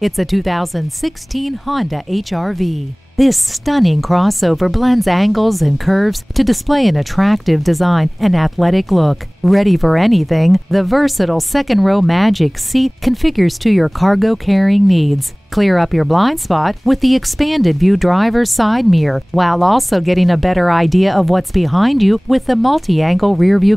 It's a 2016 Honda HRV. This stunning crossover blends angles and curves to display an attractive design and athletic look. Ready for anything, the versatile second row magic seat configures to your cargo carrying needs. Clear up your blind spot with the expanded view driver's side mirror, while also getting a better idea of what's behind you with the multi angle rear view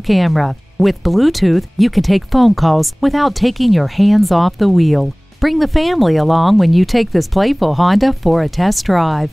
camera. With Bluetooth, you can take phone calls without taking your hands off the wheel. Bring the family along when you take this playful Honda for a test drive.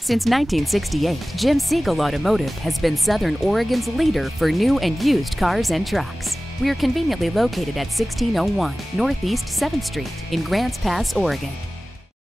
Since 1968, Jim Sigel Automotive has been Southern Oregon's leader for new and used cars and trucks. We are conveniently located at 1601 Northeast 7th Street in Grants Pass, Oregon.